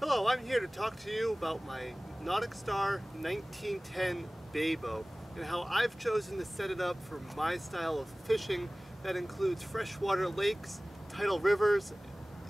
Hello, I'm here to talk to you about my Nautic Star 1910 Bay Boat and how I've chosen to set it up for my style of fishing that includes freshwater lakes, tidal rivers,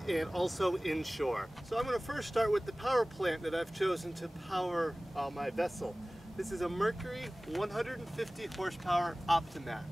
and also inshore. So I'm going to first start with the power plant that I've chosen to power uh, my vessel. This is a Mercury 150 horsepower Optimax.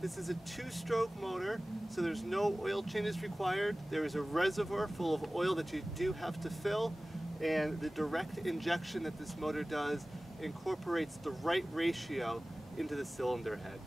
This is a two-stroke motor, so there's no oil changes required. There is a reservoir full of oil that you do have to fill, and the direct injection that this motor does incorporates the right ratio into the cylinder head.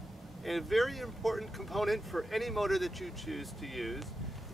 And a very important component for any motor that you choose to use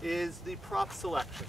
is the prop selection.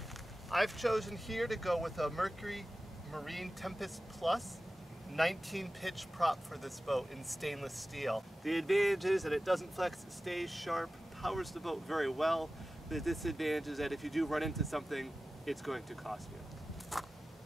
I've chosen here to go with a Mercury Marine Tempest Plus 19 pitch prop for this boat in stainless steel. The advantage is that it doesn't flex, it stays sharp, powers the boat very well. The disadvantage is that if you do run into something, it's going to cost you.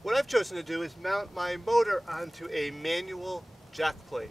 What I've chosen to do is mount my motor onto a manual jack plate.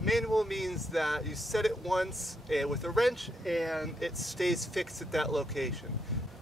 Manual means that you set it once uh, with a wrench and it stays fixed at that location.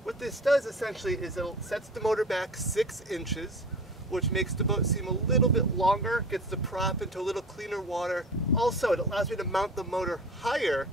What this does essentially is it sets the motor back six inches which makes the boat seem a little bit longer, gets the prop into a little cleaner water. Also, it allows me to mount the motor higher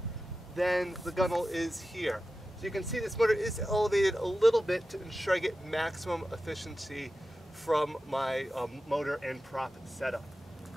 than the gunnel is here. So you can see this motor is elevated a little bit to ensure I get maximum efficiency from my um, motor and prop setup.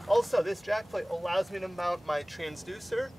Also, this jack plate allows me to mount my transducer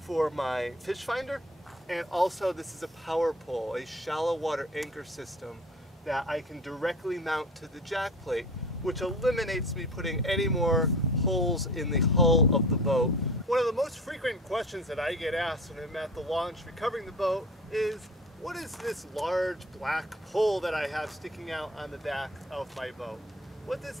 for my fish finder, and also this is a power pole, a shallow water anchor system that I can directly mount to the jack plate which eliminates me putting any more holes in the hull of the boat. One of the most frequent questions that I get asked when I'm at the launch recovering the boat is, what is this large black pole that I have sticking out on the back of my boat? What this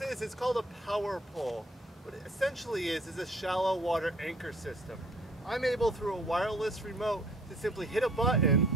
is, it's called a power pole. What it essentially is, is a shallow water anchor system. I'm able through a wireless remote to simply hit a button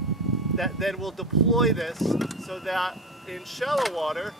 that then will deploy this so that in shallow water,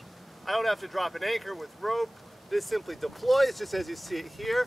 I don't have to drop an anchor with rope. This simply deploys just as you see it here.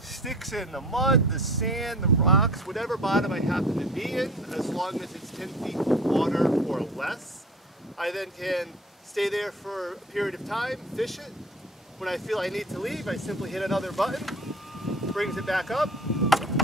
Sticks in the mud, the sand, the rocks, whatever bottom I happen to be in, as long as it's 10 feet of water or less. I then can stay there for a period of time, fish it. When I feel I need to leave, I simply hit another button, brings it back up,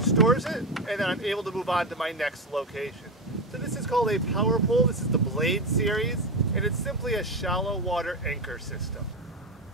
stores it, and then I'm able to move on to my next location. So this is called a power pole. This is the Blade series and it's simply a shallow water anchor system.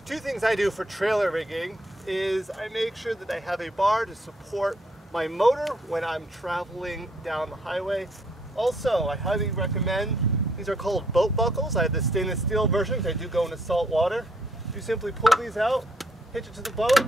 Two things I do for trailer rigging is I make sure that I have a bar to support my motor when I'm traveling down the highway. Also, I highly recommend, these are called boat buckles. I have the stainless steel versions. I do go into salt water. You simply pull these out, hitch it to the boat,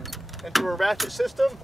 and through a ratchet system,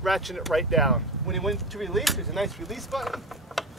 ratchet it right down. When you want to release, there's a nice release button,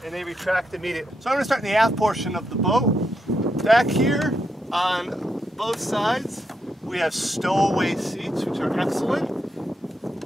and they retract immediately. So I'm to start in the aft portion of the boat. Back here on both sides, we have stowaway seats, which are excellent.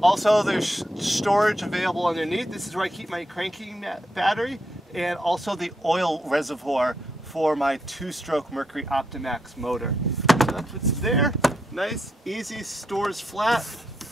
Also, there's storage available underneath. This is where I keep my cranking battery and also the oil reservoir for my two-stroke Mercury Optimax motor. So that's what's there. Nice, easy, stores flat,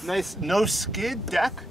nice no skid deck.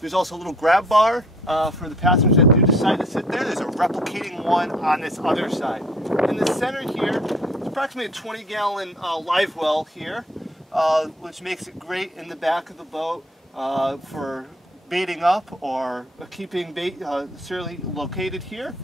There's also a little grab bar uh, for the passengers that do decide to sit there. There's a replicating one on this other side. In the center here, it's approximately a 20 gallon uh, live well here, uh, which makes it great in the back of the boat uh, for baiting up or keeping bait uh, securely located here.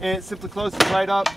And it simply closes right up,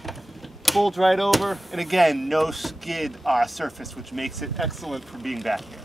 folds right over, and again, no skid uh, surface, which makes it excellent for being back here.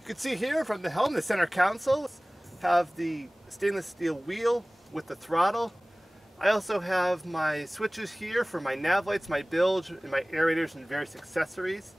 You can see here from the helm, the center console, have the stainless steel wheel with the throttle. I also have my switches here for my nav lights, my bilge, and my aerators and various accessories.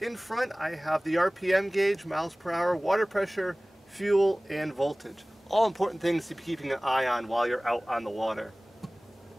In front I have the RPM gauge, miles per hour, water pressure, fuel, and voltage. All important things to be keeping an eye on while you're out on the water.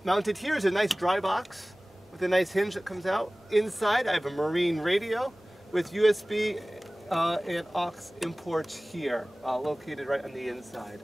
Mounted here is a nice dry box with a nice hinge that comes out. Inside I have a marine radio with USB uh, and aux imports here, uh, located right on the inside.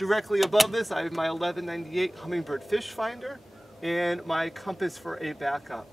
Directly above this, I have my 1198 Humminbird fish finder and my compass for a backup.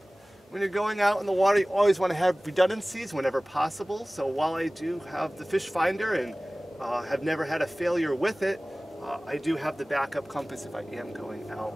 When you're going out in the water, you always want to have redundancies whenever possible. So while I do have the fish finder and uh, have never had a failure with it, uh, I do have the backup compass if I am going out.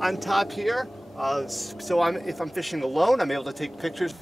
On top here, uh, so I'm, if I'm fishing alone, I'm able to take pictures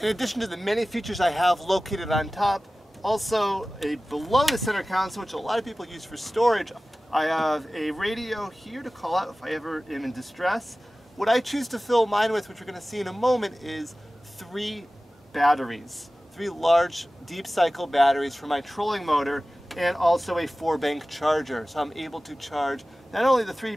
In addition to the many features I have located on top, also a below the center console, which a lot of people use for storage, I have a radio here to call out if I ever am in distress. What I choose to fill mine with, which we're going to see in a moment, is three batteries. Three large deep cycle batteries for my trolling motor and also a four bank charger. So I'm able to charge not only the three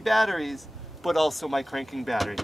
batteries, but also my cranking battery.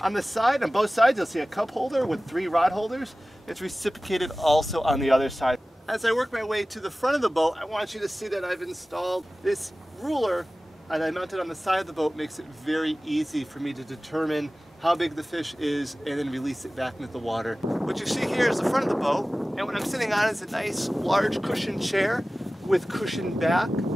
On the side, on both sides, you'll see a cup holder with three rod holders. It's reciprocated also on the other side. As I work my way to the front of the boat, I want you to see that I've installed this ruler and I mounted on the side of the boat makes it very easy for me to determine how big the fish is and then release it back into the water. What you see here is the front of the boat and what I'm sitting on is a nice large cushion chair with cushion back.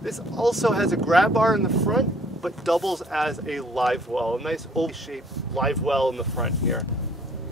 This also has a grab bar in the front but doubles as a live well, a nice oval shaped live well in the front here.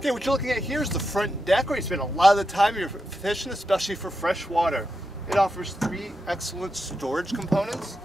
Okay, what you're looking at here is the front deck where you spend a lot of the time you're fishing, especially for fresh water. It offers three excellent storage components,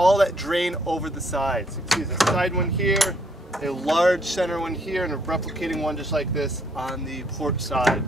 all that drain over the sides. You can see the side one here, a large center one here, and a replicating one just like this on the port side.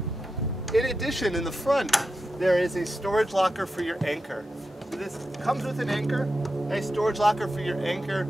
In addition, in the front, there is a storage locker for your anchor. This comes with an anchor, a storage locker for your anchor,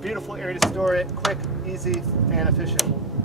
beautiful area to store it, quick, easy, and efficient.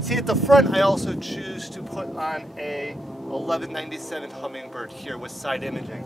See at the front, I also choose to put on a 1197 Humminbird here with side imaging.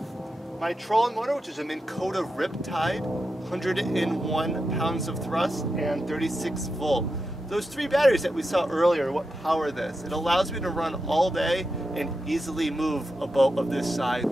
My trolling motor, which is a Minn Kota Riptide, 101 pounds of thrust and 36 volt. Those three batteries that we saw earlier, what power this? It allows me to run all day and easily move a boat of this size.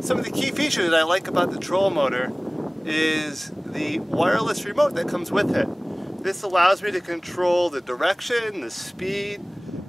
Some of the key features that I like about the troll motor is the wireless remote that comes with it. This allows me to control the direction, the speed,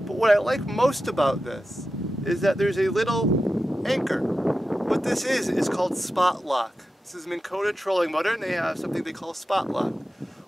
but what I like most about this is that there's a little anchor. What this is, is called spot lock. This is Minn Kota trolling motor and they have something they call spot lock.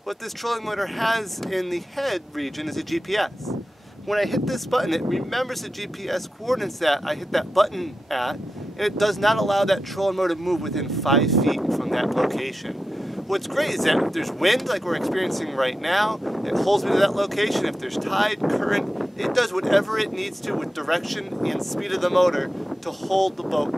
What this trolling motor has in the head region is a GPS. When I hit this button, it remembers the GPS coordinates that I hit that button at, and it does not allow that trolling motor to move within five feet from that location. What's great is that if there's wind like we're experiencing right now, it holds me to that location. If there's tide, current, it does whatever it needs to with direction and speed of the motor to hold the boat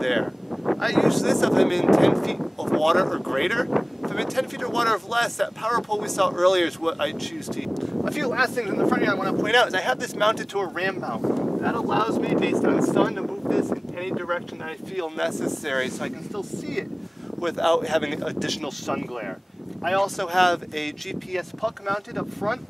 there. I use this if I'm in 10 feet of water or greater. If I'm in 10 feet of water or less, that power pole we saw earlier is what I choose to use. A few last things in the front here I want to point out is I have this mounted to a ram mount. That allows me, based on sun, to move this in any direction that I feel necessary so I can still see it without having additional sun glare. I also have a GPS puck mounted up front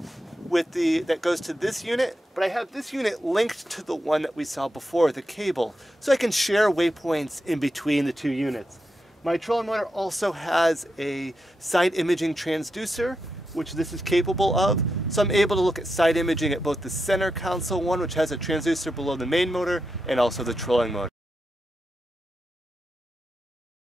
with the that goes to this unit, but I have this unit linked to the one that we saw before, the cable, so I can share waypoints in between the two units. My trolling motor also has a side imaging transducer, which this is capable of. So I'm able to look at side imaging at both the center console one, which has a transducer below the main motor, and also the trolling motor.